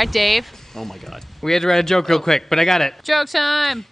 right, Dave. Oh my god. We had to write a joke real quick, but I got it. Joke time.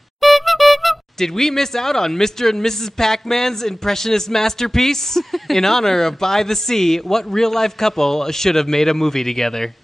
Did we miss out on Mr. and Mrs. Pac Man's impressionist masterpiece? In honor of By the Sea, what real life couple should have made a movie together?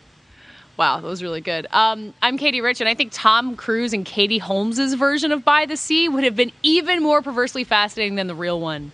Wow, that was really good. Um, I'm Katie Rich, and I think Tom Cruise and Katie Holmes's version of By the Sea would have been even more perversely fascinating than the real one.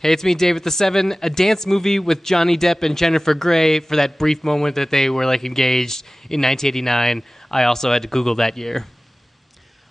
Hey, it's me, David the Seven. A dance movie with Johnny Depp and Jennifer Grey for that brief moment that they were like engaged in 1989. I also had to Google that year.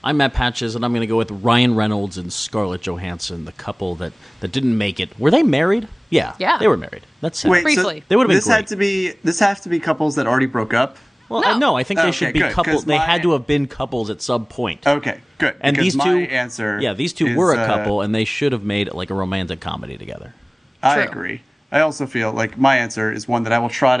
I'm Matt Patches, and I'm going to go with Ryan Reynolds and Scarlett Johansson, the couple that, that didn't make it. Were they married? Yeah. Yeah. They were married. That's sad. Wait, Briefly. so They would've been this had to be this has to be couples that already broke up. Well, No. uh, no, I think they Okay, should be good, 'cause couples. They my- had to have been couples at some point. Okay, good. and these my two answer, Yeah, these two is, were a uh, couple, and they should have made like a romantic comedy together. I True. agree. I also feel like my answer is one that I will trot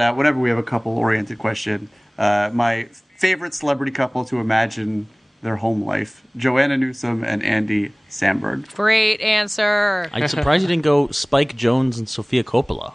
out whenever we have a couple-oriented question. Uh, my favorite celebrity couple to imagine their home life: Joanna Newsom and Andy Samberg. Great answer. I'm surprised you didn't go Spike Jonze and Sofia Coppola.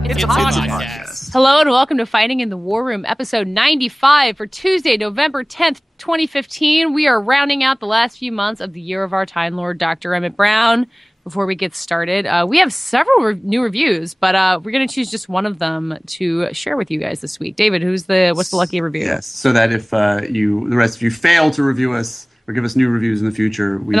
It's, a podcast. Hello and welcome to Fighting in the War Room, episode 95 for Tuesday, November 10th, 2015. We are rounding out the last few months of the year of our Time Lord, Dr. Emmett Brown. Before we get started, uh, we have several re- new reviews, but uh, we're going to choose just one of them to share with you guys this week. David, who's the what's the lucky review? Yes, so that if uh, you the rest of you fail to review us or give us new reviews in the future, we And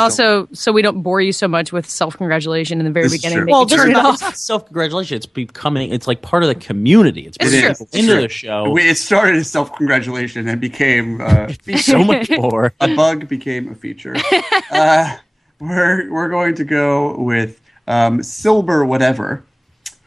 also, so we don't bore you so much with self congratulation in the very This beginning, Well, can turn it not, off. self congratulations. It's becoming. It's like part of the community. It's It's bringing true. people It's into the show. We- it started as self congratulation and became uh, so much more. a bug became a feature. uh, we're we're going to go with um, Silber whatever,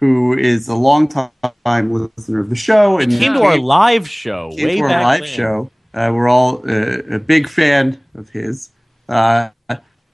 who is a long time listener of the show and Came to our live show came way to our back live then. show. Uh, we're all uh, a big fan of his. Uh,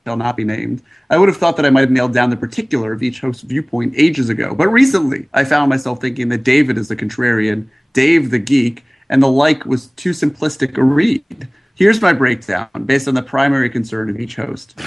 shall not be named. I would have thought that I might have nailed down the particular of each host's viewpoint ages ago, but recently I found myself thinking that David is the contrarian, Dave the geek, and the like was too simplistic a read. Here's my breakdown based on the primary concern of each host.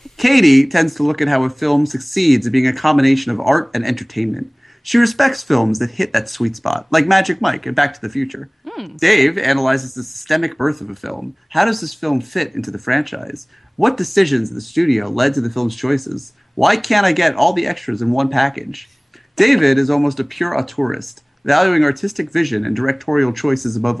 Katie tends to look at how a film succeeds at being a combination of art and entertainment. She respects films that hit that sweet spot, like Magic Mike and Back to the Future. Hmm. Dave analyzes the systemic birth of a film. How does this film fit into the franchise? What decisions in the studio led to the film's choices? Why can't I get all the extras in one package? David is almost a pure auteurist, valuing artistic vision and directorial choices above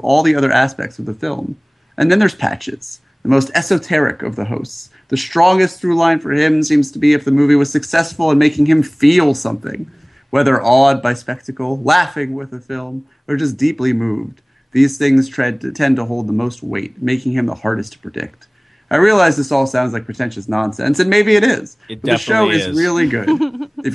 all the other aspects of the film. And then there's Patches, the most esoteric of the hosts. The strongest through line for him seems to be if the movie was successful in making him feel something, whether awed by spectacle, laughing with the film, or just deeply moved. These things tread, tend to hold the most weight, making him the hardest to predict. I realize this all sounds like pretentious nonsense, and maybe it is. It but the show is is. really good. if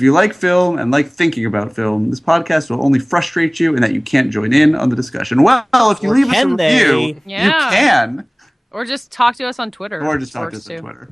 you like film and like thinking about film, this podcast will only frustrate you in that you can't join in on the discussion. Well, if you Or leave us a can review, Yeah. you can, Or just talk to us on Twitter. or just talk to Works us on too. Twitter.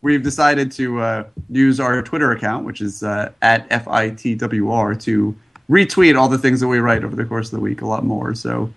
We've decided to uh, use our Twitter account, which is uh, at FITWR, to retweet all the things that we write over the course of the week a lot more. So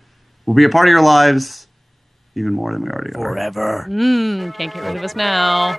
we'll be a part of your lives even more than we already are. Forever. Mm, can't get rid of us now.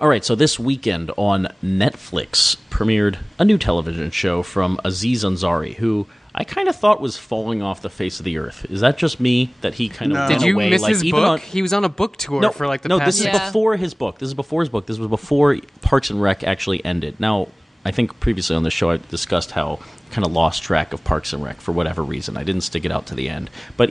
All right, so this weekend on Netflix premiered a new television show from Aziz Ansari, who I kind of thought was falling off the face of the earth. Is that just me that he kind of No. went Did you away? miss like, his even book? on- he was on a book tour no, for like the no, past. this is Yeah. before his book. This is before his book. This was before Parks and Rec actually ended. Now, I think previously on the show I discussed how kind of lost track of Parks and Rec for whatever reason. I didn't stick it out to the end. But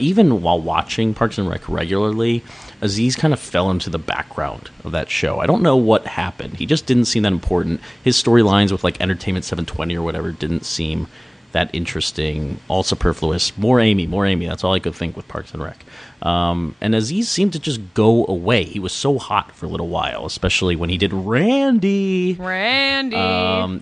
even while watching Parks and Rec regularly, Aziz kind of fell into the background of that show. I don't know what happened. He just didn't seem that important. His storylines with like Entertainment 720 or whatever didn't seem that interesting, all superfluous. More Amy, more Amy. That's all I could think with Parks and Rec. Um, and Aziz seemed to just go away. He was so hot for a little while, especially when he did Randy. Randy. Um,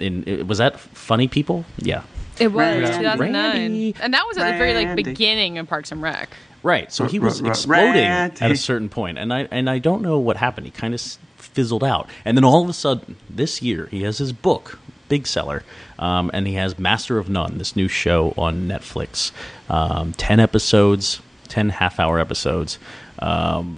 in was that Funny People? Yeah, it was Randy. 2009, Randy. and that was at the very like beginning of Parks and Rec. Right. So he was r- r- exploding Randy. at a certain point, and I and I don't know what happened. He kind of fizzled out, and then all of a sudden, this year, he has his book, big seller, um, and he has Master of None, this new show on Netflix, um, ten episodes, ten half-hour episodes. Um,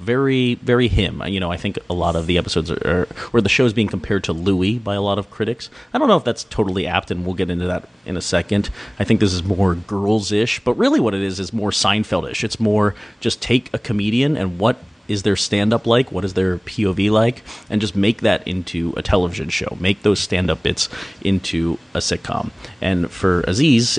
very, very him. You know, I think a lot of the episodes are, where the show is being compared to Louis by a lot of critics. I don't know if that's totally apt, and we'll get into that in a second. I think this is more girls-ish, but really what it is is more Seinfeld-ish. It's more just take a comedian and what is their stand-up like, what is their POV like, and just make that into a television show. Make those stand-up bits into a sitcom. And for Aziz,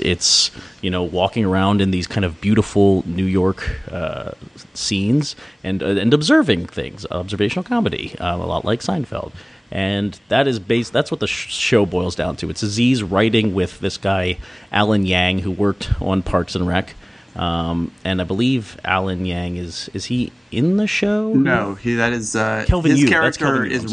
it's you know walking around in these kind of beautiful New York uh, scenes and uh, and observing things, observational comedy, um, a lot like Seinfeld. And that is based. That's what the sh- show boils down to. It's Aziz writing with this guy Alan Yang, who worked on Parks and Rec, um, and I believe Alan Yang is is he in the show? No, he that is uh, Kelvin his Yu, character Yu, is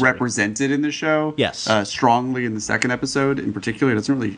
represented in the show. Yes. uh, strongly in the second episode in particular. It doesn't really.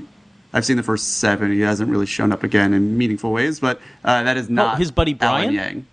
I've seen the first seven. He hasn't really shown up again in meaningful ways, but uh, that is not his buddy Alan Brian? Yang.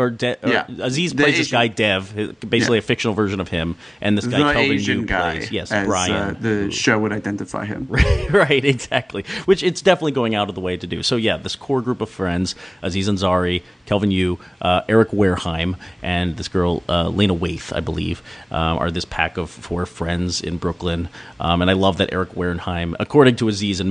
Or, De- or Yeah. Aziz plays this guy Dev, basically Yeah. a fictional version of him, and this guy the Kelvin Asian Yu guy, plays yes as, Brian. Uh, the who- show would identify him. right, exactly. Which it's definitely going out of the way to do. So yeah, this core group of friends: Aziz Ansari, Kelvin Yu, uh, Eric Wareheim, and this girl uh, Lena Waithe, I believe, um, are this pack of four friends in Brooklyn. Um, and I love that Eric Wareheim, according to Aziz in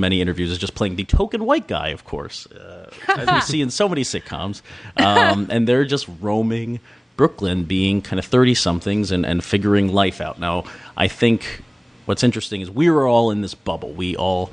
many interviews, is just playing the token white guy, of course, uh, as we see in so many sitcoms. Um, and they're just roaming. Brooklyn being kind of 30 somethings and, and figuring life out. Now, I think what's interesting is we were all in this bubble. We all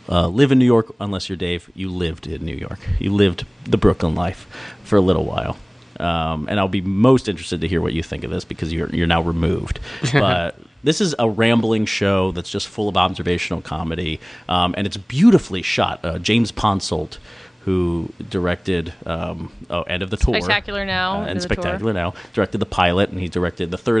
uh, live in New York, unless you're Dave. You lived in New York. You lived the Brooklyn life for a little while. Um, and I'll be most interested to hear what you think of this because you're you're now removed. But this is a rambling show that's just full of observational comedy, um, and it's beautifully shot. Uh, James Ponsoldt, who directed um, oh, End of the Tour, Spectacular Now, uh, and of the Tour. Spectacular Now, directed the pilot, and he directed the third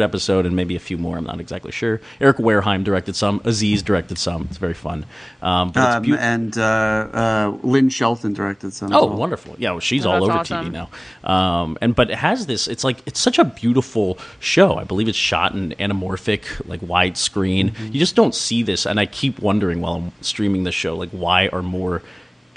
episode and maybe a few more. I'm not exactly sure. Eric Wareheim directed some. Aziz directed some. It's very fun. Um, but it's Um, beautiful. and uh, uh, Lynn Shelton directed some. as Oh, well. wonderful! Yeah, well, she's Oh, all over awesome. TV now. Um, and but it has this. It's like it's such a beautiful show. I believe it's shot in anamorphic, like widescreen. Mm-hmm. You just don't see this, and I keep wondering while I'm streaming the show, like why are more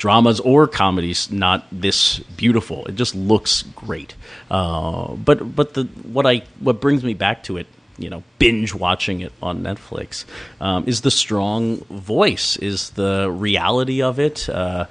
dramas or comedies not this beautiful? It just looks great. Uh, but but the what I what brings me back to it you know binge watching it on Netflix um, is the strong voice, is the reality of it. Uh,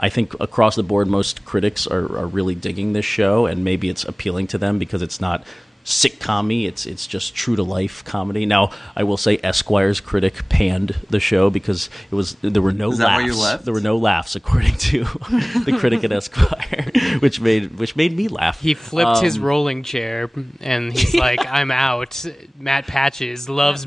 I think across the board, most critics are, are really digging this show, and maybe it's appealing to them because it's not sitcom It's it's just true to life comedy. Now, I will say Esquire's critic panned the show because it was there were no Is that laughs. why you left? There were no laughs, according to the critic at Esquire, which made which made me laugh. He flipped his Um, rolling chair and he's like, "I'm out." Matt Patches loves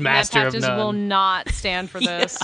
Master Matt of Patches None. will not stand for this.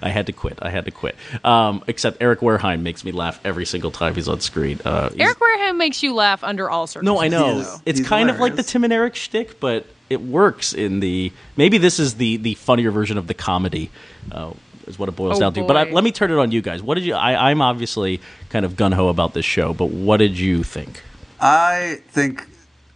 I had to quit. I had to quit. Um, except Eric Wareheim makes me laugh every single time he's on screen. Uh, he's- Eric Wareheim makes you laugh under all circumstances. No, I know. He. It's He's kind of like the hilarious. Tim and Eric shtick, but it works in the. Maybe this is the the funnier version of the comedy. Uh, is what it boils Oh, down to. But I, let me turn it on you guys. What did you? I, I'm obviously kind of gun ho about this show, but what did you think? I think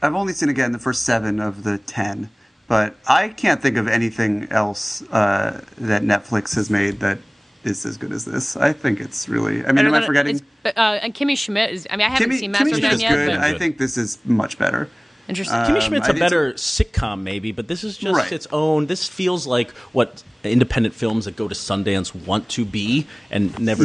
I've only seen again the first seven of the ten, but I can't think of anything else uh, that Netflix has made that is as good as this. I think it's really. I mean, Better am I forgetting? it's- uh, and Kimmy Schmidt is. I mean, I haven't Kimmy, seen Master Kimmy of None Schmidt's yet, good. but I think this is much better. Interesting. Kimmy Schmidt's a better sitcom, maybe, but this is just Right. its own. This feels like what independent films that go to Sundance want to be and never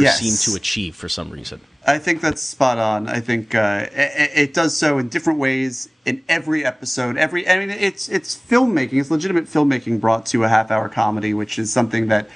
Yes. seem to achieve for some reason. I think that's spot on. I think uh, it, it does so in different ways in every episode. Every I mean, it's it's filmmaking. It's legitimate filmmaking brought to a half-hour comedy, which is something that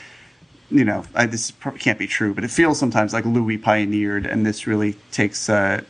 you know I, this probably can't be true, but it feels sometimes like Louis pioneered, and this really takes uh,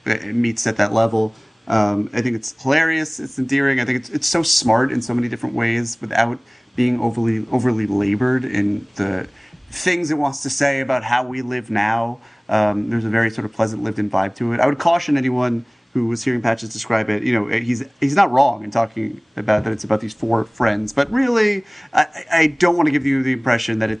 it meets at that level. Um, I think it's hilarious. It's endearing. I think it's it's so smart in so many different ways without being overly overly labored in the things it wants to say about how we live now. Um, there's a very sort of pleasant lived-in vibe to it. I would caution anyone who was hearing Patches describe it. You know, he's he's not wrong in talking about that it's about these four friends, but really, I, I don't want to give you the impression that it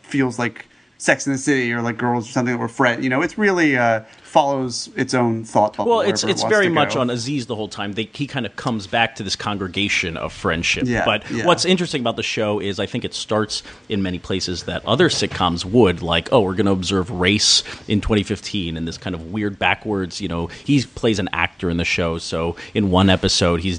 feels like Sex in the City or like Girls or something that were friends. You know, it's really uh, follows its own thought bubble. Well, it's wherever it it's very much on Aziz the whole time. They, he kind of comes back to this congregation of friendship. Yeah, but yeah. what's interesting about the show is I think it starts in many places that other sitcoms would, like, oh, we're going to observe race in 2015 and this kind of weird backwards. You know, he plays an actor in the show, so in one episode he's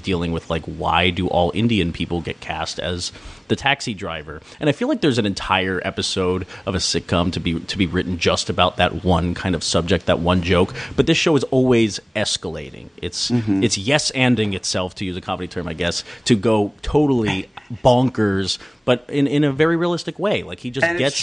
dealing with like, why do all Indian people get cast as the taxi driver? And I feel like there's an entire episode of a sitcom to be to be written just about that one kind of subject, that one joke. But this show is always escalating. It's Mm-hmm. it's yes anding itself, to use a comedy term, I guess, to go totally bonkers, but in, in a very realistic way. Like he just And gets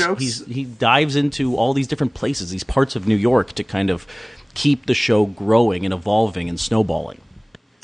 he dives into all these different places, these parts of New York to kind of keep the show growing and evolving and snowballing.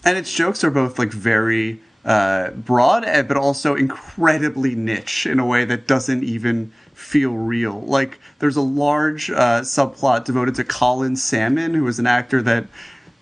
and its jokes are both like very uh, broad, eh, but also incredibly niche in a way that doesn't even feel real. Like there's a large uh, subplot devoted to Colin Salmon, who is an actor that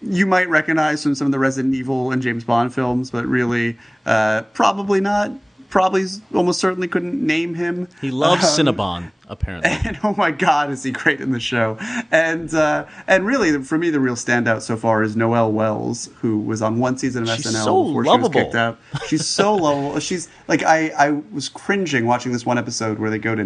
you might recognize from some of the Resident Evil and James Bond films, but really uh, probably not. Probably almost certainly couldn't name him. He loves Um, Cinnabon, apparently. and oh my god, is he great in the show? And uh, and really, for me, the real standout so far is Noelle Wells, who was on one season of She's SNL so before lovable. she was kicked out. She's so lovable. She's like I I was cringing watching this one episode where they go to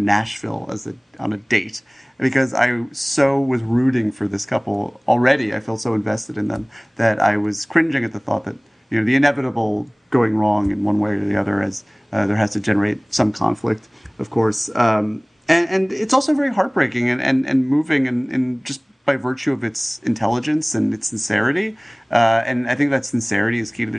Nashville as a on a date because I so was rooting for this couple already. I felt so invested in them that I was cringing at the thought that you know the inevitable going wrong in one way or the other as uh, there has to generate some conflict, of course. Um, and, and it's also very heartbreaking and, and, and moving and, and just by virtue of its intelligence and its sincerity. Uh, and I think that sincerity is key to the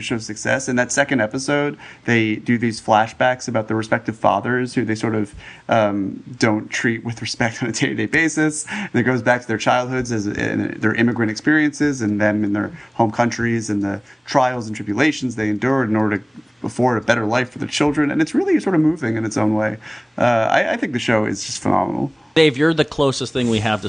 show's success. In that second episode, they do these flashbacks about their respective fathers who they sort of um, don't treat with respect on a day to day basis. And it goes back to their childhoods as and their immigrant experiences and them in their home countries and the trials and tribulations they endured in order to afford a better life for their children. And it's really sort of moving in its own way. Uh, I, I think the show is just phenomenal. Dave, you're the closest thing we have to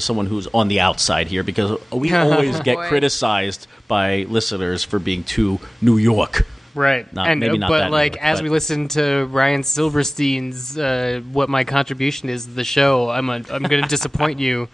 someone who's on the outside here because we always get Boy. criticized by listeners for being too New York. Right, Not- and maybe uh, not but that like York, as but- we listen to Ryan Silverstein's uh, what my contribution is to the show, I'm a, I'm going to disappoint you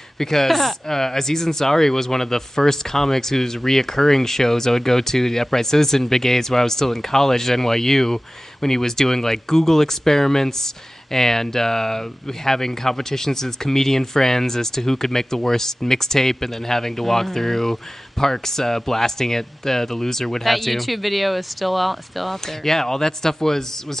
because uh, Aziz Ansari was one of the first comics whose reoccurring shows I would go to the Upright Citizen Brigades when I was still in college at NYU when he was doing like Google experiments and uh, having competitions with comedian friends as to who could make the worst mixtape, and then having to walk through parks uh, blasting it. The, the loser would That have to. That YouTube video is still out, still out there. Yeah, all that stuff was was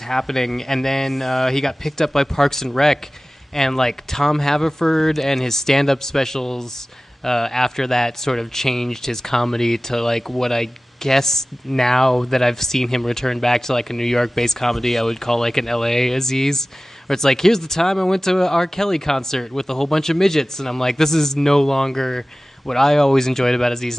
happening, and then uh, he got picked up by Parks and Rec, and like Tom Haverford and his stand up specials. Uh, after that, sort of changed his comedy to like what I guess now that I've seen him return back to like a New York based comedy, I would call like an LA Aziz. Where it's like, here's the time I went to a R. Kelly concert with a whole bunch of midgets, and I'm like, this is no longer what I always enjoyed about Aziz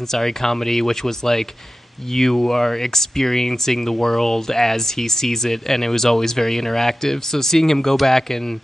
Ansari comedy, which was like you are experiencing the world as he sees it, and it was always very interactive. So seeing him go back and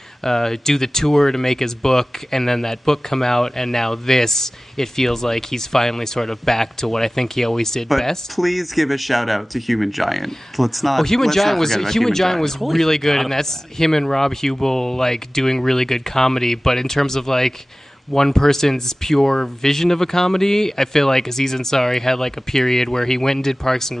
uh, do the tour to make his book, and then that book come out, and now this, it feels like he's finally sort of back to what I think he always did But best. please give a shout out to Human Giant. Let's not. Oh, Human Giant was forget Human, about Giant was Totally really good, and that's that. him and Rob Huebel like doing really good comedy. But in terms of like one person's pure vision of a comedy, I feel like Aziz Ansari had like a period where he went and did Parks and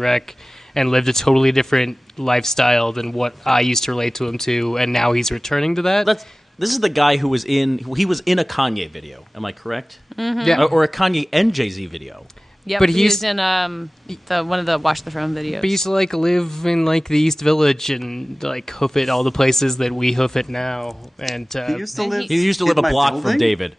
Rec and lived a totally different lifestyle than what I used to relate to him to, and now he's returning to that. That's, this is the guy who was in he was in a Kanye video. Am I correct? Mm-hmm. yeah, Or, or a Kanye and Jay Z video. Yep, But he he's- was in um the one of the Watch the Throne videos. But he used to like live in like the East Village and like hoof it all the places that we hoof it now. And uh, He used to live. he- He used to live a block building? from David.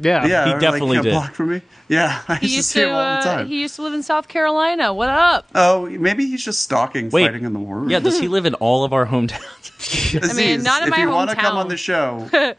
yeah, Yeah, He definitely like, a did. block from me. Yeah, I he used used to see him all the uh, he used to live in South Carolina. What up? oh, maybe he's just stalking, Wait. fighting in the war. Yeah, does he live in all of our hometowns? I mean, not in if my you want to come on the show,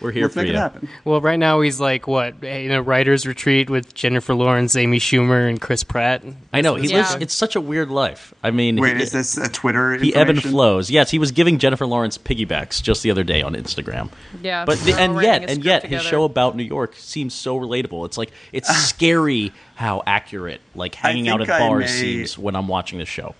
We're here Let's for make you. it happen. Well, right now he's like what in a writers' retreat with Jennifer Lawrence, Amy Schumer, and Chris Pratt. I know he Yeah. lives. It's such a weird life. I mean, Wait, he, is this a Twitter? he ebb and flows. Yes, he was giving Jennifer Lawrence piggybacks just the other day on Instagram. Yeah, but the, and yet and script yet his show about New York seems so relatable. It's like it's scary how accurate like hanging out at think I bars may- seems when I'm watching the show.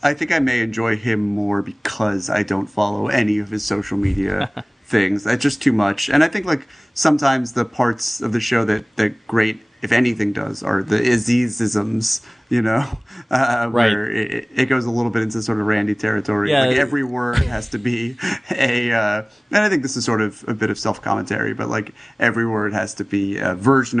I think I may enjoy him more because I don't follow any of his social media things. That's just too much. And I think like sometimes the parts of the show that that great, if anything, does are the Azizisms. You know, uh, where it, it goes a little bit into sort of Randy territory. Yeah. Like every word has to be a, uh, and I think this is sort of a bit of self commentary, but like every word has to be a version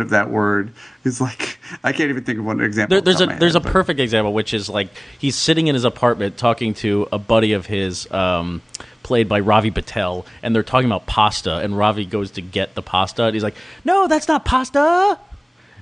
of that word. Is like I can't even think of one example. There, there's a my there's a but- perfect example, which is like he's sitting in his apartment talking to a buddy of his, um, played by Ravi Patel, and they're talking about pasta, and Ravi goes to get the pasta, and he's like, "No, that's not pasta."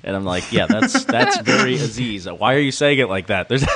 And I'm like, "Yeah, that's that's very Aziz. Why are you saying it like that?" There's,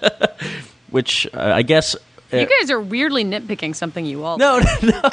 which uh, I guess. You guys are weirdly nitpicking something you all. No, no, no.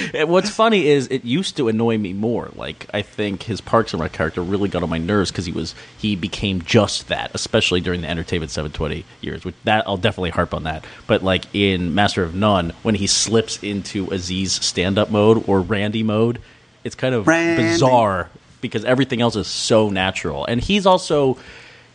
And What's funny is it used to annoy me more. Like I think his Parks and Rec character really got on my nerves because he was he became just that, especially during the Entertainment 720 years. Which that I'll definitely harp on that. But like in Master of None, when he slips into Aziz stand up mode or Randy mode, it's kind of Randy. bizarre because everything else is so natural. And he's also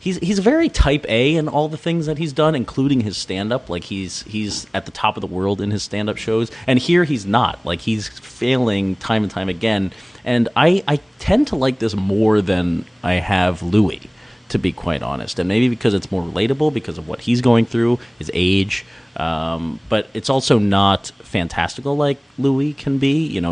he's he's very type A in all the things that he's done, including his stand up. Like he's he's at the top of the world in his stand up shows, and here he's not. Like he's failing time and time again. And I I tend to like this more than I have Louis, to be quite honest. And maybe because it's more relatable because of what he's going through, his age. Um, but it's also not fantastical like Louis can be, you know,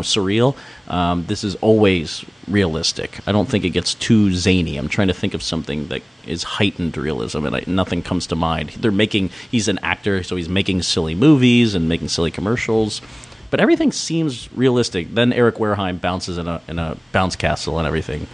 surreal. Um, this is always realistic. I don't think it gets too zany. I'm trying to think of something that is heightened realism, and I, nothing comes to mind. They're making, he's an actor, so he's making silly movies and making silly commercials. But everything seems realistic. Then Eric Wareheim bounces in a in a bounce castle, and everything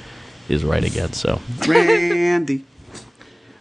is right again. So Randy.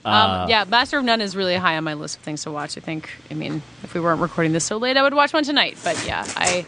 Uh, Um, yeah, Master of None is really high on my list of things to watch. I think. I mean, if we weren't recording this so late, I would watch one tonight. But yeah, I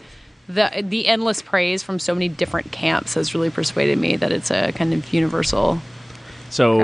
the the endless praise from so many different camps has really persuaded me that it's a kind of universal. So.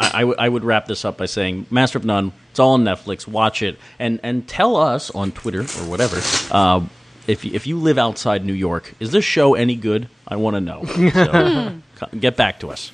I, I w- I would wrap this up by saying Master of None. It's all on Netflix. Watch it and and tell us on Twitter or whatever uh, if you, if you live outside New York. Is this show any good? I want to know. So, get back to us.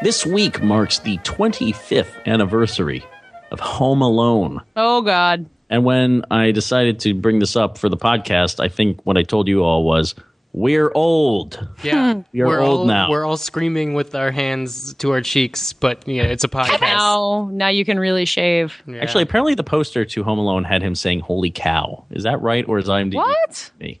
This week marks the 25th anniversary of Home Alone. Oh God, And when I decided to bring this up for the podcast, I think what I told you all was, we're old. Yeah, We are we're old all, now. We're all screaming with our hands to our cheeks, but yeah, it's a podcast. now now you can really shave. Yeah. Actually, apparently the poster to Home Alone had him saying "Holy cow." Is that right, or is IMDb What? me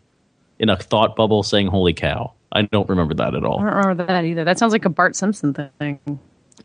in a thought bubble saying "Holy cow"? I don't remember that at all. I don't remember that either. That sounds like a Bart Simpson thing.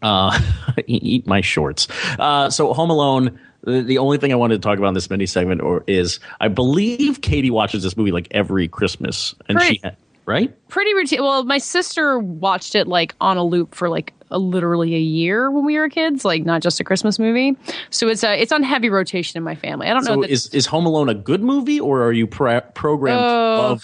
Uh, eat my shorts. Uh, so Home Alone. The, the only thing I wanted to talk about in this mini segment or is I believe Katie watches this movie like every Christmas, and she Right. right. Pretty routine. Well, my sister watched it like on a loop for like a, literally a year when we were kids, like not just a Christmas movie. So it's a it's on heavy rotation in my family. I don't know So that is is Home Alone a good movie, or are you programmed to Oh. love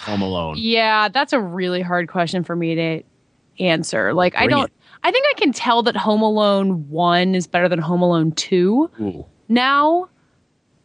Home Alone? Yeah, that's a really hard question for me to answer. Like, I don't. it. I think I can tell that Home Alone One is better than Home Alone Two Ooh. now.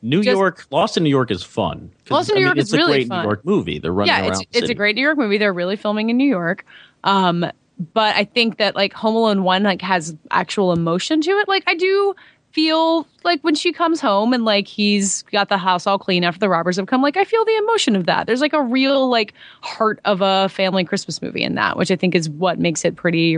New Just- York, Lost in New York is fun. Lost in I New mean, York it's is a great fun. New York movie. They're running Yeah, around. it's it's a great New York movie. They're really filming in New York. Um, but I think that like Home Alone One like has actual emotion to it. Like I do feel like when she comes home and like he's got the house all clean after the robbers have come like i feel the emotion of that there's like a real like heart of a family christmas movie in that which i think is what makes it pretty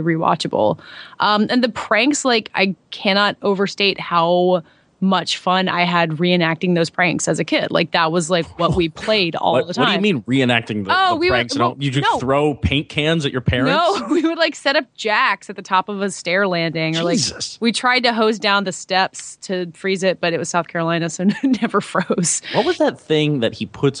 rewatchable um and the pranks like i cannot overstate how much fun I had reenacting those pranks as a kid. Like that was like what we played all What, the time. what do you mean reenacting the, Oh, the we would- pranks? and well, all- you just no. throw paint cans at your parents? No, we would like set up jacks at the top of a stair landing, or like Jesus. we tried to hose down the steps to freeze it, but it was South Carolina, so it never froze. What was that thing that he puts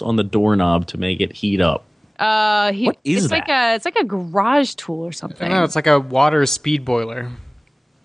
on the doorknob to make it heat up? Uh, he, What is it's like that? a it's like a garage tool or something. don't. It's like a water speed boiler,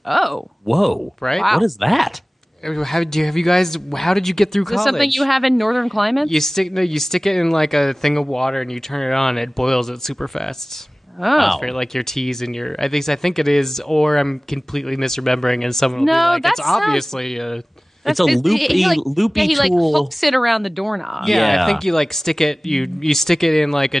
oh, Whoa! right? Wow. What is that? How do you, have you guys? How did you get through is this college? something you have in northern climates? You stick no, you stick it in like a thing of water and you turn it on. It boils it super fast. oh, Wow. For like your teas and your, I think I think it is, or I'm completely misremembering, and someone will No, be like, that "It's sounds- obviously." Uh, It's a That's- loopy, he, like, loopy yeah, he like tool. hooks it around the doorknob. yeah, Yeah. I think you like stick it. You you stick it in like a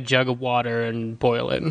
jug of water and boil it.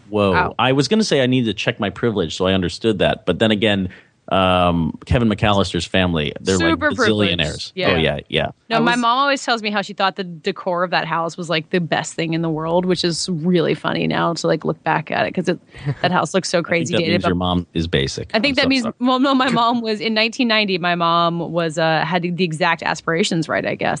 Whoa! Wow. I was going to say I need to check my privilege, so I understood that. But then again, um, Kevin McAllister's family—they're like Super privileged. bazillionaires. Yeah. Oh yeah, yeah. No, I my mom always tells me how she thought the decor of that house was like the best thing in the world, which is really funny now to like look back at it because that house looks so I think crazy that dated. means but- your mom is basic. I think I'm that so means sorry. well, no. My mom was in 1990. My mom was uh, had the exact aspirations right. I guess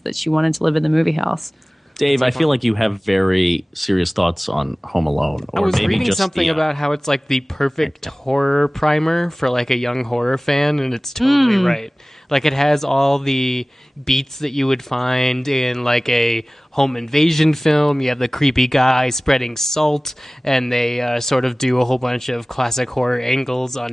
that she wanted to live in the movie house. Dave, I feel like you have very serious thoughts on Home Alone. Or I was maybe reading just something the, uh, about how it's like the perfect horror primer for like a young horror fan, and it's totally Hmm. right. Like it has all the beats that you would find in like a home invasion film. You have the creepy guy spreading salt, and they uh, sort of do a whole bunch of classic horror angles on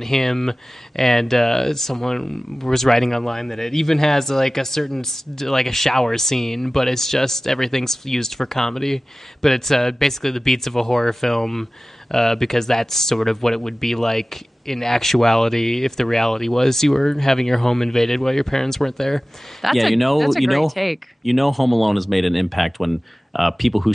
him. And uh, someone was writing online that it even has like a certain like a shower scene, but it's just everything's used for comedy. But it's uh, basically the beats of a horror film uh, because that's sort of what it would be like in actuality if the reality was you were having your home invaded while your parents weren't there. That's yeah, a, you know, that's a you know, take. you know, Home Alone has made an impact when uh, people who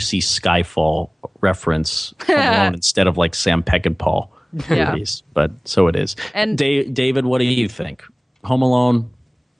see Skyfall reference Home Alone instead of like Sam Peckinpah Yeah. movies. But so it is. And- Da- David, what do you think? Home Alone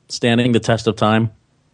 standing the test of time?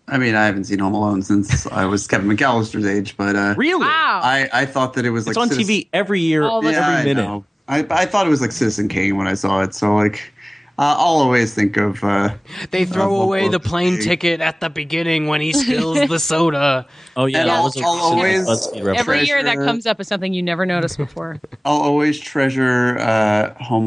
I mean, I haven't seen Home Alone since I was Kevin McAllister's age, but uh, Really? Wow. I, I thought that it was It's like on Citizen- TV every year, All of us- Yeah, every minute. Know. I, I thought it was like Citizen Kane when I saw it. So like, uh, I'll always think of. Uh, They throw Uh, away the plane okay. ticket at the beginning when he spills the soda. Oh yeah, And that I'll- was a I'll always- BuzzFeed reference. Every year that comes up is something you never noticed before. I'll always treasure uh, Home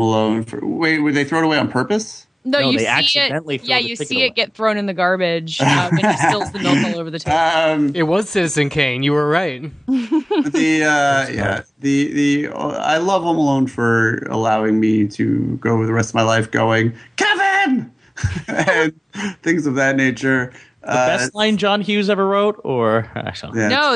Alone. For, wait, would they throw it away on purpose? No, No, you they see accidentally it. throw Yeah, the you see away. it get thrown in the garbage uh, when he spills the milk all over the table. Um, It was Citizen Kane. You were right. the uh, yeah, the the uh, I love Home Alone for allowing me to go the rest of my life going Kevin and things of that nature. The best line John Hughes ever wrote, or actually, yeah. no,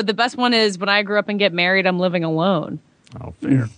the best one is when I grew up and get married, I'm living alone. oh fair.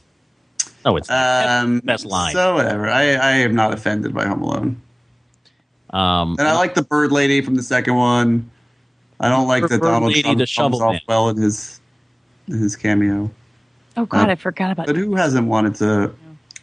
No, it's Um, best line. So whatever. I, I am not offended by Home Alone, um, and I like the bird lady from the second one. I don't like that Donald Lady, Trump the comes shovel off man. well in his in his cameo. Oh God, Uh, I forgot about that. But who hasn't wanted to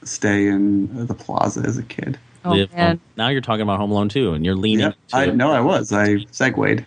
stay in the plaza as a kid? Oh man. Now you're talking about Home Alone too, and you're leaning. Yep. to I it. know I was. I segued.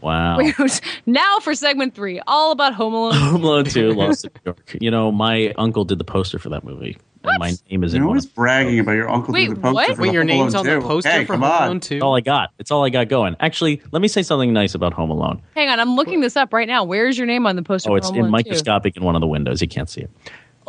Wow. now for segment three, all about Home Alone. Home Alone 2, Lost in New York. You know, my uncle did the poster for that movie. And my name is in You're one always of bragging about your uncle Wait, doing the poster what? for Wait, your Home name's Alone on the poster Hey, for Home on. Alone 2. It's all I got. It's all I got going. Actually, let me say something nice about Home Alone. Hang on, I'm looking this up right now. Where's your name on the poster? Oh, for it's Home in Alone 2? microscopic in one of the windows. You can't see it.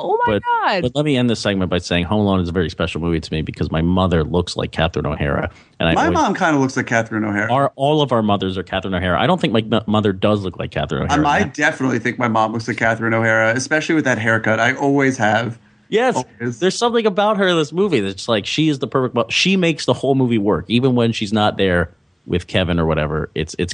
Oh my But, God. but let me end this segment by saying Home Alone is a very special movie to me because my mother looks like Catherine O'Hara, and I My always- mom kind of looks like Catherine O'Hara. Our, all of our mothers are Catherine O'Hara. I don't think my mother does look like Catherine O'Hara. Um, I definitely think my mom looks like Catherine O'Hara, especially with that haircut. I always have. Yes, Always. there's something about her in this movie that's like she is the perfect. She makes the whole movie work, even when she's not there with Kevin or whatever. It's it's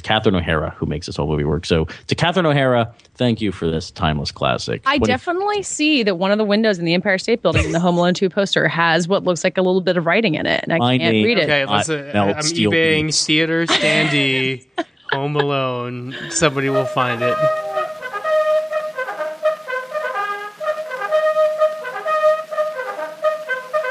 Catherine O'Hara who makes this whole movie work. So to Catherine O'Hara, thank you for this timeless classic. I What if- definitely see that one of the windows in the Empire State Building in the Home Alone 2 poster has what looks like a little bit of writing in it, and I My can't name- read it. Okay, Not let's. Uh, melt I'm steel eBaying beams. theater standee, Home Alone. Somebody will find it.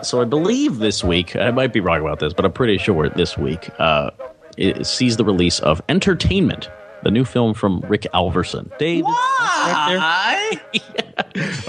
Uh, so I believe this week, I might be wrong about this, but I'm pretty sure this week uh, it sees the release of Entertainment, the new film from Rick Alverson. Dave, Why?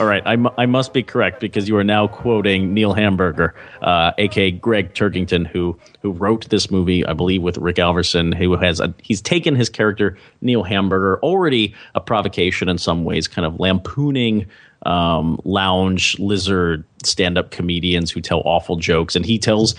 All right, I, I must be correct because you are now quoting Neil Hamburger, uh, aka Gregg Turkington, who who wrote this movie, I believe, with Rick Alverson. Who has a, he's taken his character Neil Hamburger, already a provocation in some ways, kind of lampooning um, lounge lizard stand up comedians who tell awful jokes, and he tells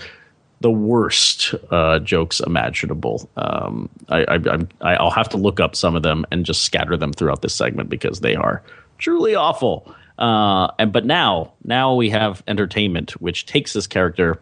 the worst uh, jokes imaginable. Um, I, I, I'm, I- I'll have to look up some of them and just scatter them throughout this segment because they are truly awful. Uh, and but now, now we have entertainment, which takes this character,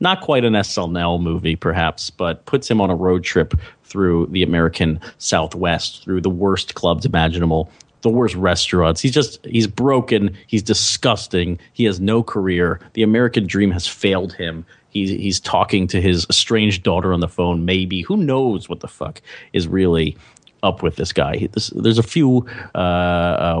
not quite an SNL movie, perhaps, but puts him on a road trip through the American Southwest, through the worst clubs imaginable, the worst restaurants. He's just he's broken. He's disgusting. He has no career. The American dream has failed him. He's he's talking to his estranged daughter on the phone. Maybe who knows what the fuck is really up with this guy. He- This, there's a few uh, uh,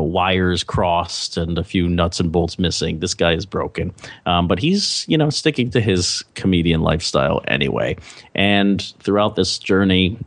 wires crossed and a few nuts and bolts missing. This guy is broken, um, but he's you know sticking to his comedian lifestyle anyway. And throughout this journey,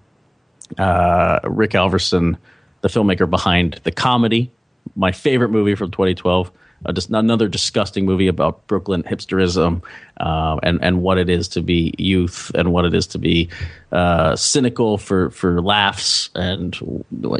uh, Rick Alverson, the filmmaker behind the comedy, my favorite movie from 2012. Just another disgusting movie about Brooklyn hipsterism uh, and and what it is to be youth and what it is to be uh, cynical for for laughs and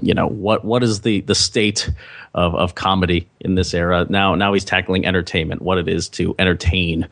you know what what is the the state of of comedy in this era? Now now he's tackling entertainment what it is to entertain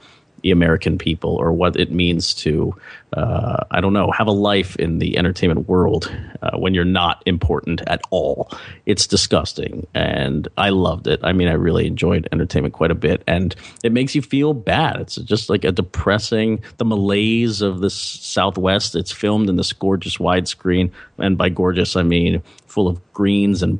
the American people or what it means to, uh, I don't know, have a life in the entertainment world uh, when you're not important at all. It's disgusting. And I loved it. I mean, I really enjoyed entertainment quite a bit. And it makes you feel bad. It's just like a depressing, the malaise of this Southwest. It's filmed in this gorgeous widescreen. And by gorgeous, I mean full of greens and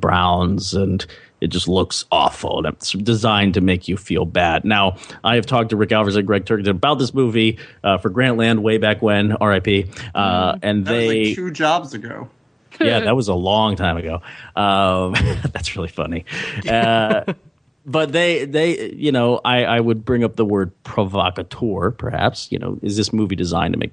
browns and it just looks awful. And it's designed to make you feel bad. Now, I have talked to Rick Alverson and Gregg Turkington about this movie uh, for Grantland way back when, RIP. Uh, and That was they, like two jobs ago. yeah, that was a long time ago. Um, that's really funny. Uh, but they, they, you know, I, I would bring up the word provocateur, perhaps. You know, is this movie designed to make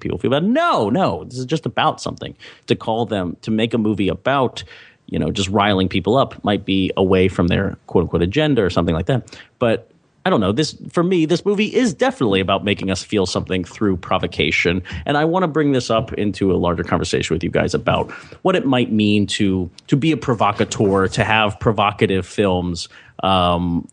people feel bad? No, no. This is just about something. To call them, to make a movie about, you know, just riling people up might be away from their quote unquote agenda or something like that. But I don't know. This for me, this movie is definitely about making us feel something through provocation, and I want to bring this up into a larger conversation with you guys about what it might mean to to be a provocateur, to have provocative films. Um,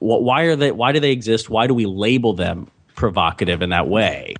wh- why are they? Why do they exist? Why do we label them provocative in that way?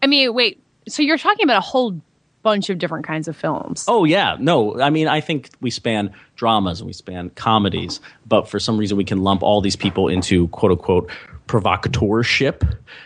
I mean, wait. So you're talking about a whole bunch of different kinds of films. Oh yeah, no. I mean, I think we span dramas and we span comedies, but for some reason we can lump all these people into quote unquote provocateurship.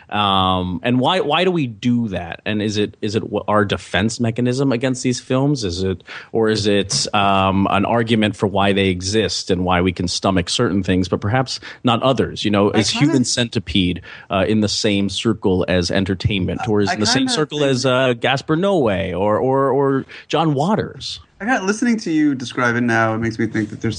Um, and why why do we do that? And is it is it our defense mechanism against these films? Is it or is it um, an argument for why they exist and why we can stomach certain things, but perhaps not others? You know, is kinda- Human Centipede uh, in the same circle as entertainment, or is I in the same circle as uh, Gaspar Noé or or or John Waters? I got listening to you describe it now. It makes me think that there's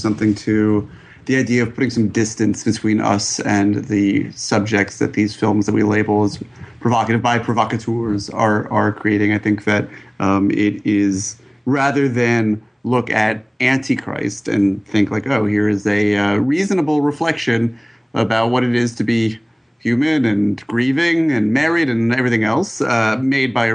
something to the idea of putting some distance between us and the subjects that these films that we label as provocative by provocateurs are are creating. I think that um, it is rather than look at Antichrist and think like, oh, here is a uh, reasonable reflection about what it is to be human and grieving and married and everything else, uh, made by a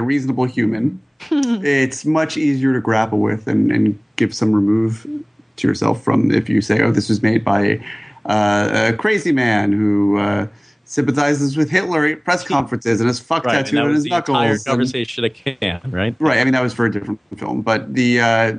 reasonable human it's much easier to grapple with and, and give some remove to yourself from if you say, "Oh, this was made by uh, a crazy man who uh, sympathizes with Hitler at press conferences and has fuck Right, and tattooed on his the knuckles." entire and- conversation at can, right? Right. I mean, that was for a different film, but the uh,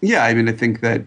yeah, I mean, I think that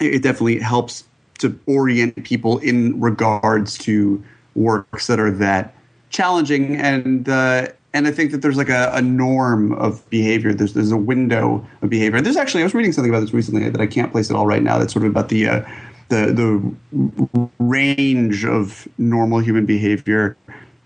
it it definitely helps to orient people in regards to works that are that challenging and. Uh, and I think that there's like a, a norm of behavior. There's there's a window of behavior. There's actually I was reading something about this recently that I can't place it all right now. That's sort of about the uh, the the range of normal human behavior,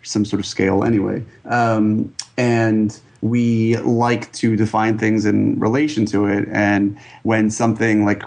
some sort of scale anyway. Um, and we like to define things in relation to it. And when something like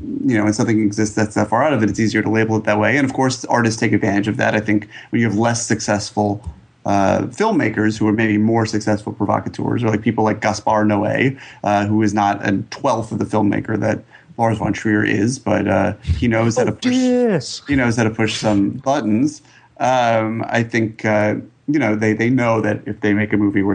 you know, when something exists that's that far out of it, it's easier to label it that way. And of course, artists take advantage of that. I think when you have less successful uh, filmmakers who are maybe more successful provocateurs, or like people like Gaspar Noé, uh, who is not a twelfth of the filmmaker that Lars von Trier is, but uh, he knows how to push. Yes. He knows how to push some buttons. Um, I think uh, you know they they know that if they make a movie where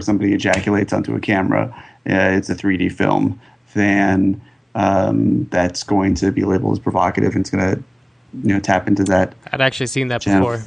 somebody ejaculates onto a camera, uh, it's a 3D film, then um, that's going to be labeled as provocative and it's going to you know tap into that. I'd actually seen that Channel. before.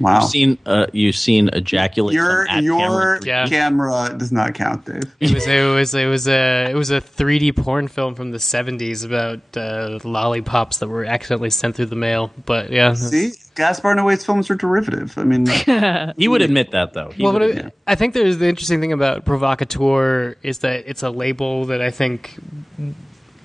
Wow. You've seen uh, you've seen ejaculate. your at your camera. Yeah. camera does not count, Dave. It was it was it was a it was a 3D porn film from the 70s about uh, lollipops that were accidentally sent through the mail. But yeah, See, Gaspar Noé's films are derivative. I mean, He would admit that though. He well, but admit- it, I think there's the interesting thing about provocateur is that it's a label that I think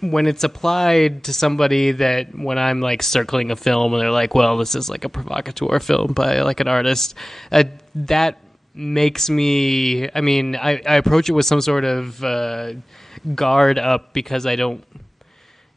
when it's applied to somebody that when I'm like circling a film and they're like, well, this is like a provocateur film by like an artist, uh, that makes me. I mean, I, I approach it with some sort of uh, guard up because I don't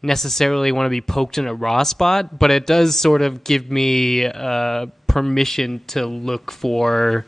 necessarily want to be poked in a raw spot, but it does sort of give me uh, permission to look for,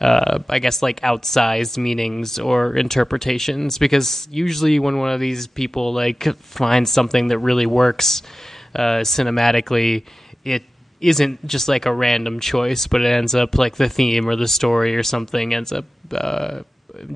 uh, I guess, like outsized meanings or interpretations. Because usually, when one of these people like finds something that really works uh, cinematically, it isn't just like a random choice, but it ends up like the theme or the story or something ends up. Uh,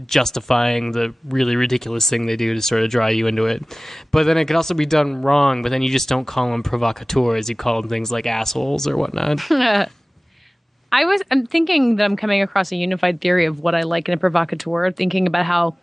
justifying the really ridiculous thing they do to sort of draw you into it. But then it could also be done wrong, but then you just don't call them provocateurs. You call them things like assholes or whatnot. I was I'm thinking that I'm coming across a unified theory of what I like in a provocateur, thinking about how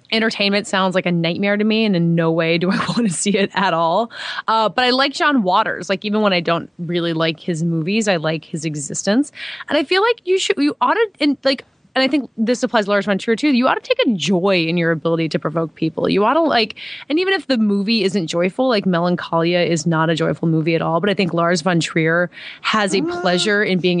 entertainment sounds like a nightmare to me and in no way do I want to see it at all. Uh, but I like John Waters. Like even when I don't really like his movies, I like his existence. And I feel like you should you ought to and like and I think this applies to Lars von Trier too. You ought to take a joy in your ability to provoke people. You ought to like, and even if the movie isn't joyful, like Melancholia is not a joyful movie at all. But I think Lars von Trier has a pleasure in being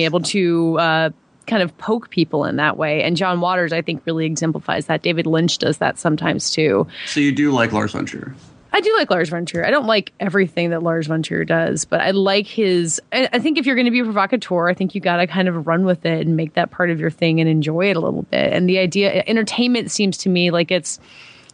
able to uh, kind of poke people in that way. And John Waters, I think, really exemplifies that. David Lynch does that sometimes too. so you do like Lars von Trier. I do like Lars von Trier. I don't like everything that Lars von Trier does, but I like his. I, I think if you're going to be a provocateur, I think you got to kind of run with it and make that part of your thing and enjoy it a little bit. And the idea, entertainment seems to me like it's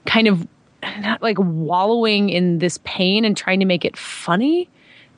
kind of not like wallowing in this pain and trying to make it funny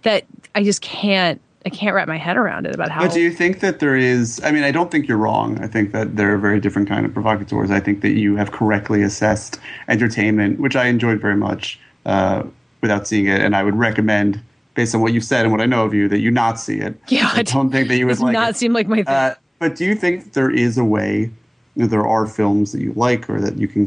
that I just can't. I can't wrap my head around it about how. But do you think that there is? I mean, I don't think you're wrong. I think that there are very different kind of provocateurs. I think that you have correctly assessed entertainment, which I enjoyed very much uh, without seeing it, and I would recommend, based on what you said and what I know of you, that you not see it. Yeah, I don't think that you would does like not it. seem like my thing. Uh, but do you think there is a way? You know, there are films that you like, or that you can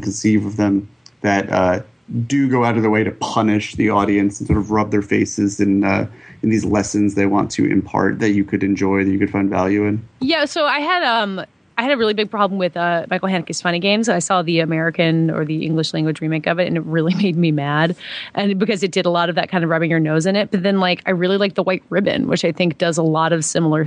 conceive of them that uh, do go out of their way to punish the audience and sort of rub their faces in uh, in these lessons they want to impart that you could enjoy, that you could find value in. Yeah, so I had um I had a really big problem with uh, Michael Haneke's Funny Games. I saw the American or the English language remake of it, and it really made me mad. And because it did a lot of that kind of rubbing your nose in it. But then, like, I really like the White Ribbon, which I think does a lot of similar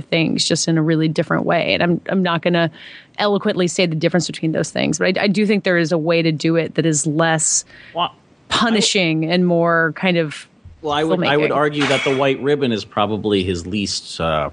things, just in a really different way. And I'm I'm not gonna eloquently say the difference between those things, but I, I do think there is a way to do it that is less Well, punishing and more kind of Well, I would I would argue that the White Ribbon is probably his least uh,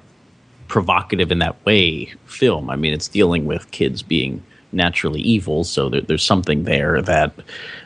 provocative in that way film. I mean, it's dealing with kids being naturally evil, so there, there's something there that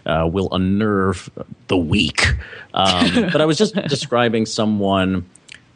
uh, will unnerve the weak. Um, but I was just describing someone,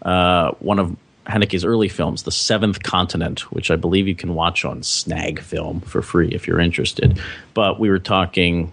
uh, one of Haneke's early films, The Seventh Continent, which I believe you can watch on Snag Film for free if you're interested. But we were talking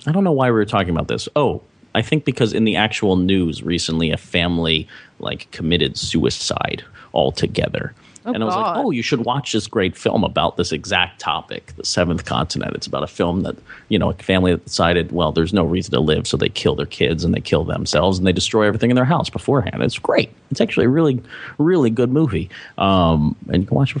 I don't know why we were talking about this. Oh, I think because in the actual news recently, a family like committed suicide altogether. and I was like, oh, you should watch this great film about this exact topic, The Seventh Continent. It's about a film that, you know, a family that decided, well, there's no reason to live, so they kill their kids and they kill themselves and they destroy everything in their house beforehand. It's great. It's actually a really, really good movie. Um, and you can watch it for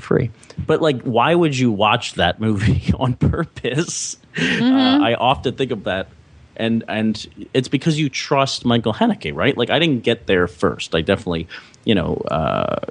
free. But, like, why would you watch that movie on purpose? Uh, I often think of that and and it's because you trust Michael Haneke, right? Like I didn't get there first. I definitely, you know, uh,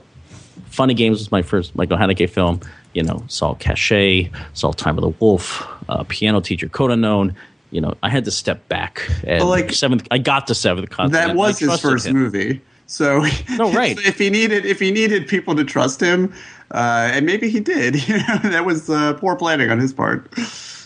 Funny Games was my first Michael Haneke film. You know, saw Caché, saw Time of the Wolf, uh, Piano Teacher Code Unknown. you know, I had to step back. And like, seventh, I got to seventh continent. that was his first him. movie. So No, right. if he needed if he needed people to trust him, uh, and maybe he did, you know, that was uh, poor planning on his part.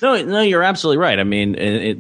No, no, you're absolutely right. I mean, it,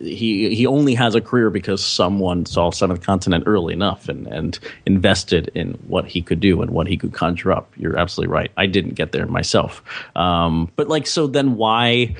he he only has a career because someone saw Seventh Continent early enough and and invested in what he could do and what he could conjure up. You're absolutely right. I didn't get there myself, um, but like, so then why,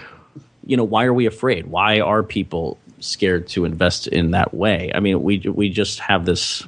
you know, why are we afraid? Why are people scared to invest in that way? I mean, we we just have this.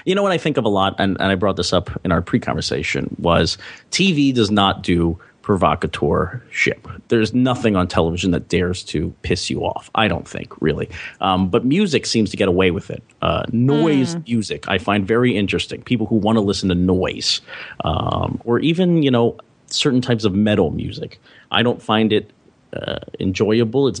You know what I think of a lot, and, and I brought this up in our pre-conversation, was TV does not do provocateur ship. There's nothing on television that dares to piss you off. I don't think really, um, but music seems to get away with it. Uh, noise music I find very interesting. People who want to listen to noise, um, or even you know certain types of metal music. I don't find it uh, enjoyable. It's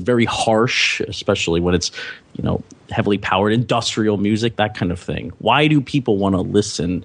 very harsh, especially when it's you know heavily powered industrial music, that kind of thing. Why do people want to listen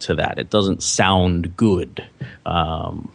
to that? It doesn't sound good. Um,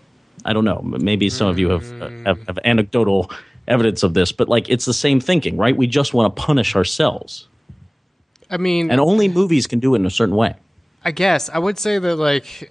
I don't know. Maybe some of you have, have have anecdotal evidence of this, but like it's the same thinking, right? We just want to punish ourselves, I mean, and only movies can do it in a certain way. I guess I would say that like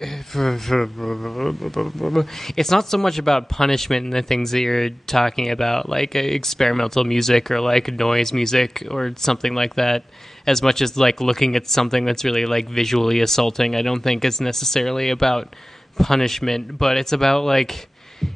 it's not so much about punishment and the things that you're talking about, like uh, experimental music or like noise music or something like that, as much as like looking at something that's really like visually assaulting. I don't think it's necessarily about punishment, but it's about like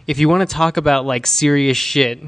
if you want to talk about like serious shit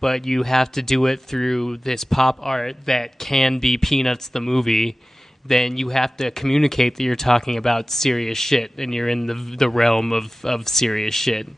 but you have to do it through this pop art that can be Peanuts the movie, then you have to communicate that you're talking about serious shit and you're in the the realm of, of serious shit.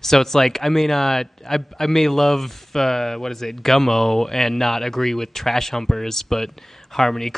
So it's like I may not, I I may love uh, what is it, Gummo, and not agree with Trash Humpers, but Harmony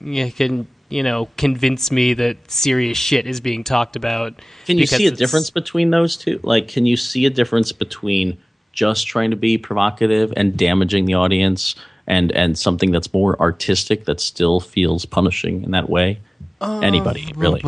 you can you know convince me that serious shit is being talked about. Can you see a difference between those two? Like, can you see a difference between just trying to be provocative and damaging the audience, and and something that's more artistic that still feels punishing in that way? Uh, Anybody really?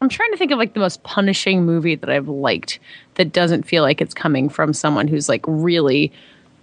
I'm trying to think of like the most punishing movie that I've liked that doesn't feel like it's coming from someone who's like really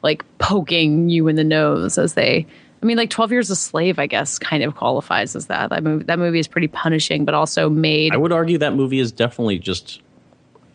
like poking you in the nose as they I mean like 12 Years a Slave I guess kind of qualifies as that. That movie that movie is pretty punishing but also made I would argue that movie is definitely just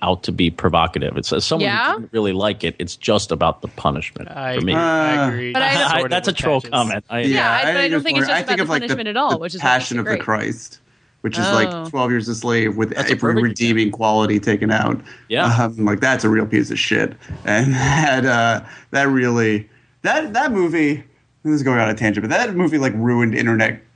out to be provocative. It's as someone Yeah? who didn't really like it. It's just about the punishment I, for me. I agree. But I- I- that's a troll Patches. comment. I, Yeah, I- but I don't think it's more- just about the like punishment at all, the which is Passion of the. Christ, which is Oh. like Twelve Years a Slave with That's every perfect redeeming quality taken out. Yeah. um, like that's a real piece of shit, and that uh, that really that that movie. This is going on a tangent, but that movie like ruined internet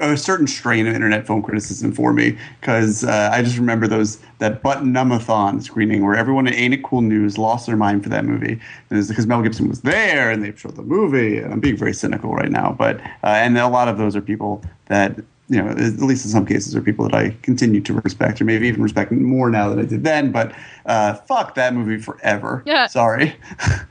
a certain strain of internet film criticism for me because uh, I just remember those that Butt-Numb-A-Thon screening where everyone at Ain't It Cool News lost their mind for that movie, and it's because Mel Gibson was there and they showed the movie. And I'm being very cynical right now, but uh, and a lot of those are people that you know, at least in some cases, are people that I continue to respect, or maybe even respect more now than I did then. But uh, fuck that movie forever. Yeah. Sorry.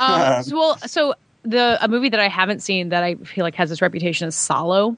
Um, so, well, so the a movie that I haven't seen that I feel like has this reputation is Salò,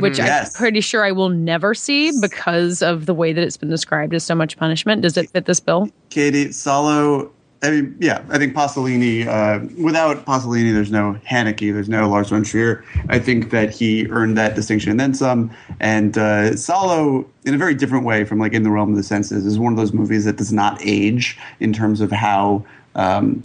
which Yes. I'm pretty sure I will never see because of the way that it's been described as so much punishment. Does it fit this bill? Katey Salò. I mean, yeah, I think Pasolini. Uh, without Pasolini, there's no Haneke, there's no Lars von Trier. I think that he earned that distinction and then some. And uh, Salò, in a very different way from like In the Realm of the Senses, is one of those movies that does not age in terms of how um,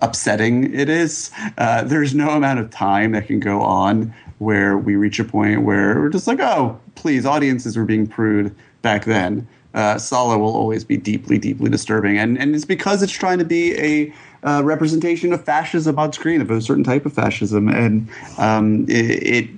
upsetting it is. Uh, there's no amount of time that can go on where we reach a point where we're just like, oh, please, audiences were being prude back then. Uh, Salò will always be deeply, deeply disturbing, and and it's because it's trying to be a uh, representation of fascism on screen, of a certain type of fascism, and um, it, it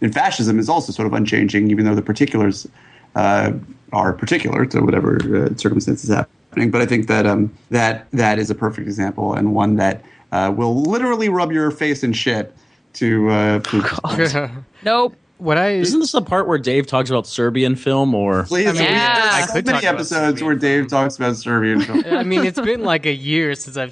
and fascism is also sort of unchanging, even though the particulars uh, are particular to whatever uh, circumstance is happening. But I think that um, that that is a perfect example and one that uh, will literally rub your face in shit to uh, prove. Nope. what I Isn't this the part where Dave talks about Serbian film or Please, I mean, Yeah. there's I so many talk episodes Serbian where Dave talks about Serbian film. I mean, it's been like a year since I've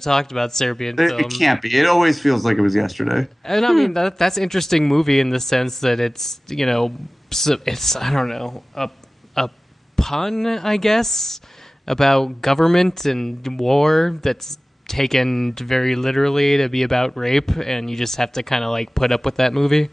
talked about Serbian It, film. it can't be. It always feels like it was yesterday. And I mean that that's interesting movie in the sense that it's you know it's I don't know a a pun I guess about government and war that's taken very literally to be about rape, and you just have to kind of like put up with that movie.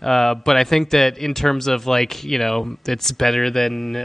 Uh, but I think that in terms of like you know, it's better than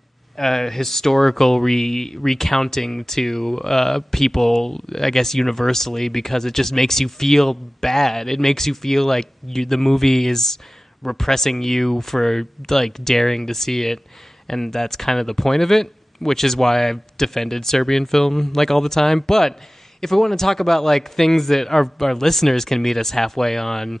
uh, historical re- recounting to uh, people, I guess universally, because it just makes you feel bad. It makes you feel like you, the movie is repressing you for like daring to see it, and that's kind of the point of it. Which is why I've defended Serbian film like all the time. But if we want to talk about like things that our our listeners can meet us halfway on,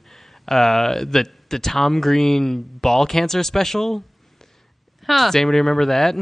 uh, the the Tom Green ball cancer special. Huh. Does anybody remember that?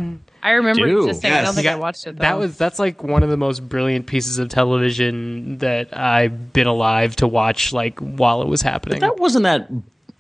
I remember do. existing. I don't Yes. think I watched it. Though. That was that's like one of the most brilliant pieces of television that I've been alive to watch. Like while it was happening. That wasn't that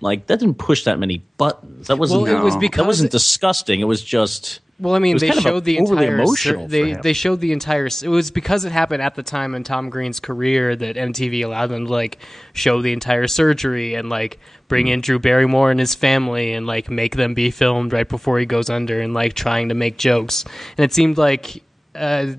like that didn't push that many buttons. That wasn't. well, it was because that wasn't disgusting. It was just. Well, I mean, they kind of showed the overly entire. emotional for they him. they showed the entire. It was because it happened at the time in Tom Green's career that MTV allowed them to like show the entire surgery and like bring in Drew Barrymore and his family and like make them be filmed right before he goes under and like trying to make jokes. And it seemed like. Uh,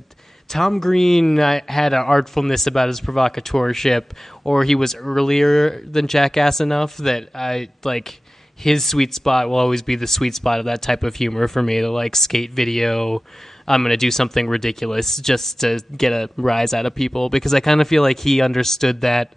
Tom Green uh, had an artfulness about his provocateurship, or he was earlier than Jackass enough that I like his sweet spot will always be the sweet spot of that type of humor for me. The like skate video, I'm gonna do something ridiculous just to get a rise out of people because I kind of feel like he understood that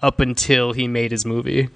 up until he made his movie.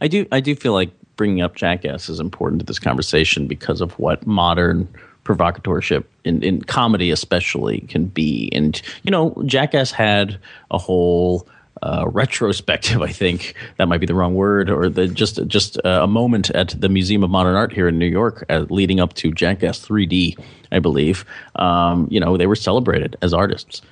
I do. I do feel like bringing up Jackass is important to this conversation because of what modern provocateurship in, in comedy, especially, can be. And you know, Jackass had a whole uh, retrospective. I think that might be the wrong word, or the just just uh, a moment at the Museum of Modern Art here in New York, uh, leading up to Jackass 3D, I believe. Um, you know, they were celebrated as artists,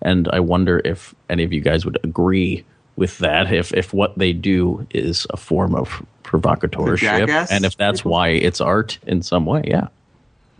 and I wonder if any of you guys would agree with that if if what they do is a form of provocateurship and if that's why it's art in some way yeah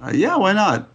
Uh, yeah, why not?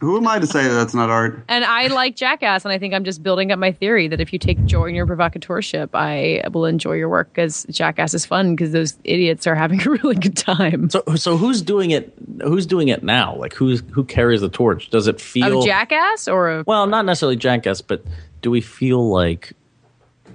Who am I to say that that's not art? And I like Jackass, and I think I'm just building up my theory that if you take joy in your provocateurship, I will enjoy your work because Jackass is fun because those idiots are having a really good time. so so who's doing it who's doing it now like who's who carries the torch does it feel Of Jackass or of well not necessarily jackass but do we feel like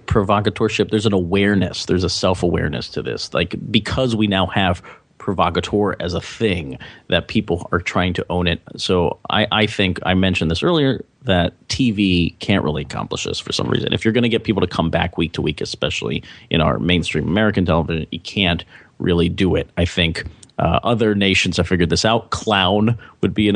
provocateurship there's an awareness there's a self-awareness to this like because we now have provocateur as a thing that people are trying to own it. So i i think i mentioned this earlier that tv can't really accomplish this for some reason. If you're going to get people to come back week to week especially in our mainstream american television you can't really do it. I think uh, other nations have figured this out. Klown would be an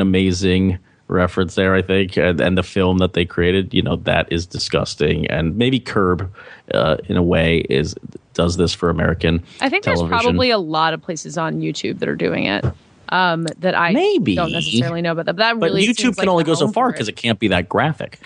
amazing reference there, I think, and, and the film that they created, you know, that is disgusting. And maybe Curb, uh, in a way, is does this for American. I think television. there's probably a lot of places on YouTube that are doing it. Um, that I Maybe. don't necessarily know about that. But that But really YouTube can like only go so far because it. it can't be that graphic.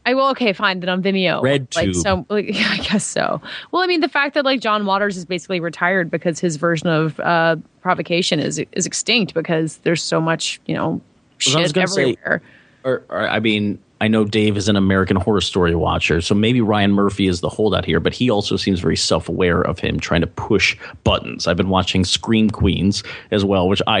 I will okay, fine. Then on Vimeo, Red like so, like, I guess so. Well, I mean, the fact that like John Waters is basically retired because his version of uh, provocation is is extinct because there's so much you know Well, I was shit gonna say- everywhere. Or, or I mean, I know Dave is an American Horror Story watcher, so maybe Ryan Murphy is the holdout here, but he also seems very self-aware of him trying to push buttons. I've been watching Scream Queens as well, which I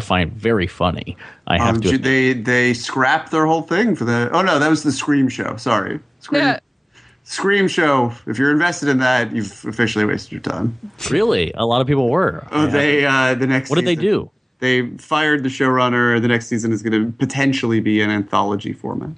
find very funny. I have Um, to. they they scrapped their whole thing for the. Oh no, that was the Scream show. Sorry, Scream. Yeah. Scream show. If you're invested in that, you've officially wasted your time. really, a lot of people were. Oh, Yeah. they uh, the next. What did they do? They fired the showrunner. The next season is going to potentially be an anthology format.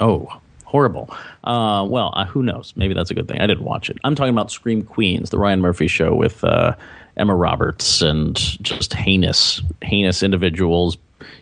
Oh, horrible. Uh, well, uh, who knows? Maybe that's a good thing. I didn't watch it. I'm talking about Scream Queens, the Ryan Murphy show with uh, Emma Roberts and just heinous, heinous individuals,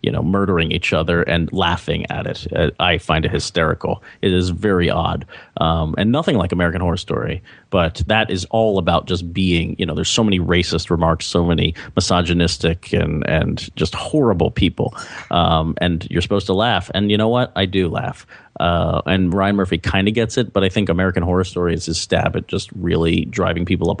you know, murdering each other and laughing at it. Uh, I find it hysterical. It is very odd um, and nothing like American Horror Story. But that is all about just being, you know, there's so many racist remarks, so many misogynistic and and just horrible people, um, and you're supposed to laugh. And you know what? I do laugh. Uh, and Ryan Murphy kind of gets it, but I think American Horror Story is his stab at just really driving people up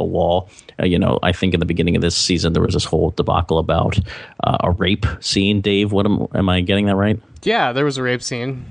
a wall. Uh, you know, I think in the beginning of this season there was this whole debacle about uh, a rape scene. Dave, what am, am I getting that right? Yeah, there was a rape scene.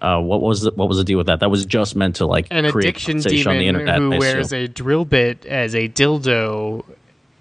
Uh, what was the, what was the deal with that? That was just meant to like An create addiction sensation on the demon internet. who I wears assume. a drill bit as a dildo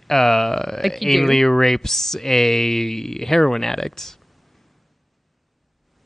uh, Like you rapes a heroin addict.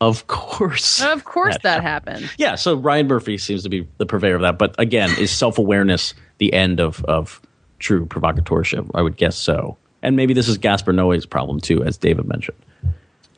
Of course. Of course That that happened. Yeah, so Ryan Murphy seems to be the purveyor of that. But again, is self awareness the end of, of true provocateurship? I would guess so. And maybe this is Gaspar Noé's problem too, as David mentioned.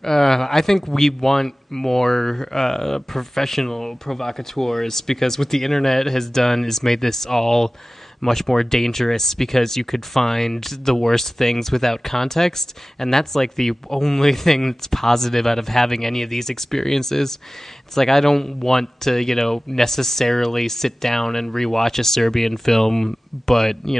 Uh, I think we want more uh, professional provocateurs because what the internet has done is made this all much more dangerous because you could find the worst things without context, and that's like the only thing that's positive out of having any of these experiences. It's like I don't want to, you know, necessarily sit down and rewatch a Serbian film, but you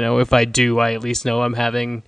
know, if I do, I at least know I'm having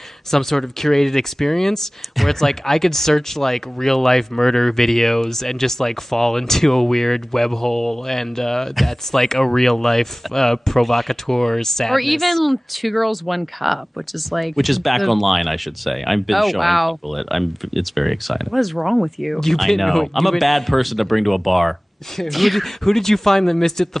some sort of curated experience where it's like I could search like real life murder videos and just like fall into a weird web hole, and uh, that's like a real life uh, provocateur sadness. Or even Two Girls, One Cup, which is like. Which is back the- online, I should say. I've been Oh, showing wow. people it. I'm. It's very exciting. What is wrong with you? You've I know. you've I'm a been- bad person to bring to a bar. who, did, who did you find that missed it the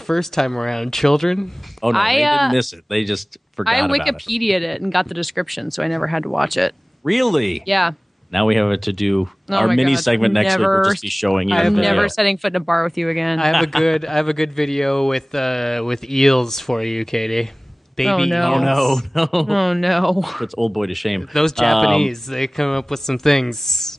first time around? Children? Oh no, I, they uh, didn't miss it. They just forgot I about it. Wikipedia'd it and got the description, so I never had to watch it. Really? Yeah. Now we have it to do. Oh Our mini God. segment next week Never- will just be showing you. I the I'm have a- video. never setting foot in a bar with you again. I have a good I have a good video with uh, with eels for you, Katey. Baby Oh, no. eels. Oh no, no. oh no. Puts Oldboy to shame. Those Um, Japanese, they come up with some things.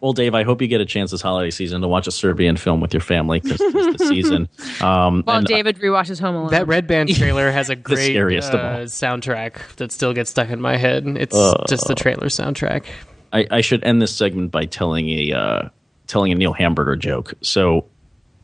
Well, Dave, I hope you get a chance this holiday season to watch a Serbian film with your family because it's the season. Um, Well, and David rewatches Home Alone. That Red Band trailer has a great scariest uh, soundtrack that still gets stuck in my head. It's just the trailer soundtrack. I, I should end this segment by telling a uh, telling a Neil Hamburger joke. So,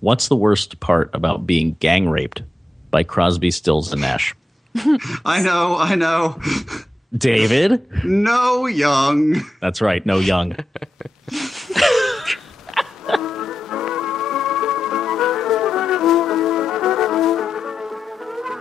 what's the worst part about being gang raped by Crosby, Stills, and Nash? I know, I know. David, No young. that's right, no young.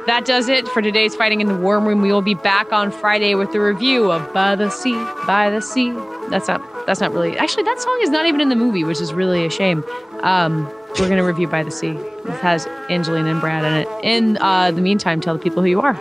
That does it for today's Fighting in the War Room. We will be back on Friday with the review of By the Sea, By the Sea. That's not that's not really actually that song is not even in the movie, which is really a shame. Um, we're gonna review By the Sea. It has Angelina and Brad in it. In uh, the meantime, tell the people who you are.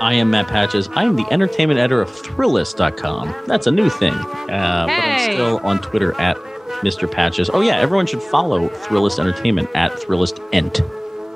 I am Matt Patches. I am the entertainment editor of Thrillist.com. That's a new thing. Uh, But I'm still on Twitter at Mr. Patches. Oh, yeah, everyone should follow Thrillist Entertainment at Thrillist Ent,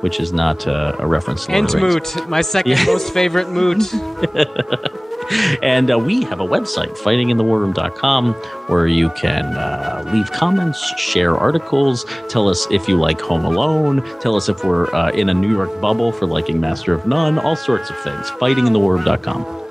which is not uh, a reference to Lord Ent of the Rings. Moot, my second Yeah. most favorite moot. And uh, we have a website, fightinginthewarroom.com, where you can uh, leave comments, share articles, tell us if you like Home Alone, tell us if we're uh, in a New York bubble for liking Master of None, all sorts of things. Fightinginthewarroom.com.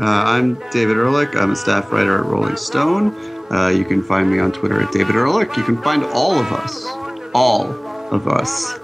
Uh, I'm David Ehrlich. I'm a staff writer at Rolling Stone. Uh, you can find me on Twitter at David Ehrlich. You can find all of us, all of us,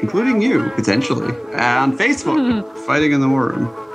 including you, potentially, on Facebook, Fighting in the War Room.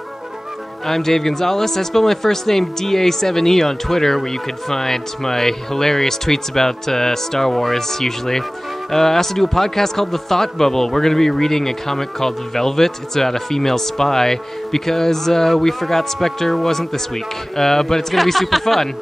I'm Dave Gonzalez. I spell my first name DA7E on Twitter, where you can find my hilarious tweets about uh, Star Wars, usually. Uh, I also do a podcast called The Thought Bubble. We're going to be reading a comic called Velvet. It's about a female spy, because uh, we forgot Spectre wasn't this week. Uh, but it's going to be super fun.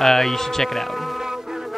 Uh, you should check it out.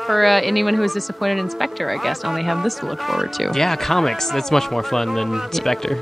For uh, anyone who is disappointed in Spectre, I guess they have this to look forward to. Yeah, comics. That's much more fun than Spectre.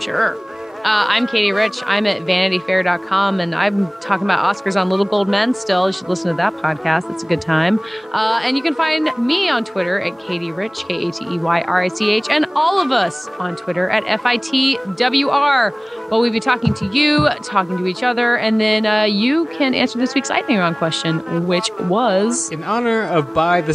Sure. Uh, I'm Katey Rich. I'm at vanityfair.com, and I'm talking about Oscars on Little Gold Men still. You should listen to that podcast. It's a good time. Uh, and you can find me on Twitter at Katey Rich, K A T E Y R I C H, and all of us on Twitter at FITWR. Well, we'll be talking to you, talking to each other, and then uh, you can answer this week's lightning round question, which was. In honor of By the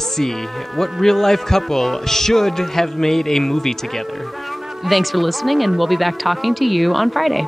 Sea, what real life couple should have made a movie together? Thanks for listening, and we'll be back talking to you on Friday.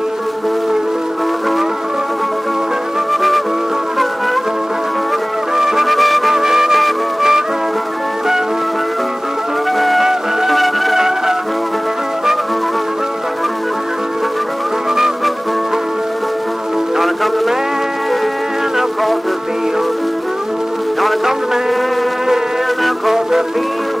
Field.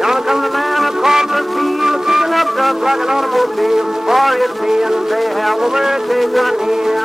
Down comes the man across the field, kicking up dust like an automobile. For his sins they have overtaken him.